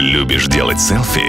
Любишь делать селфи?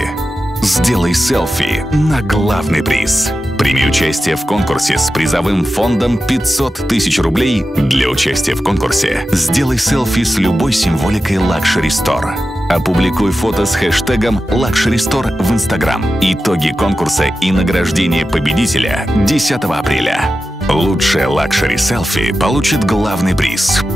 Сделай селфи на главный приз. Прими участие в конкурсе с призовым фондом 500 тысяч рублей для участия в конкурсе. Сделай селфи с любой символикой Luxury Store. Опубликуй фото с хэштегом Luxury Store в Instagram. Итоги конкурса и награждение победителя 10 апреля. Лучшее luxury селфи получит главный приз –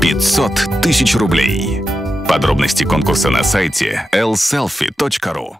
500 тысяч рублей. Подробности конкурса на сайте lselfie.ru